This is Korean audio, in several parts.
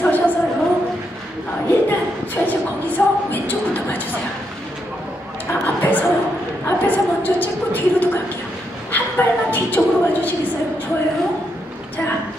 서셔서 요 어, 일단 수현씨 거기서 왼쪽부터 봐주세요. 아, 앞에서 앞에서 먼저 찍고 뒤로도 갈게요 한 발만 뒤쪽으로 봐주시겠어요? 좋아요 자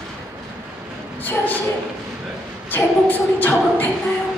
수현씨 제 목소리 적응됐나요?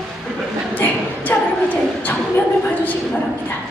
네. 자 그럼 이제 정면을 봐주시기 바랍니다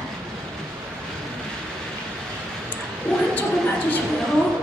오른쪽을 봐주시고요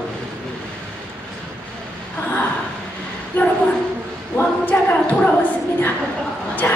자,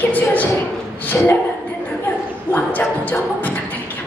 김수현 씨, 실례가 안 된다면 왕자 포즈 한번 부탁드릴게요.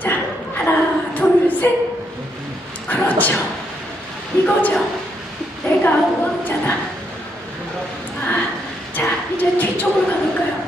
자, 하나, 둘, 셋. 그렇죠. 이거죠. 내가 왕자다. 아, 자, 이제 뒤쪽으로 가볼까요?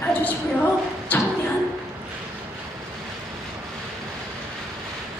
봐주시고요. 정면.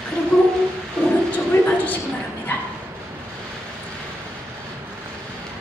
그리고 오른쪽을 봐주시기 바랍니다.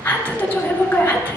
하트도 좀 해볼까요? 하트.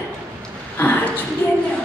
아, 준비했네요.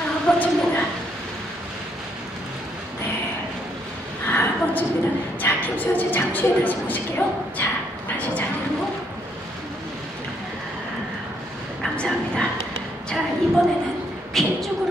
아, 멋집니다. 네. 아, 멋집니다. 자, 김수현 씨 잠시에 다시 보실게요. 자, 다시 자리로. 감사합니다. 자, 이번에는 퀸 쪽으로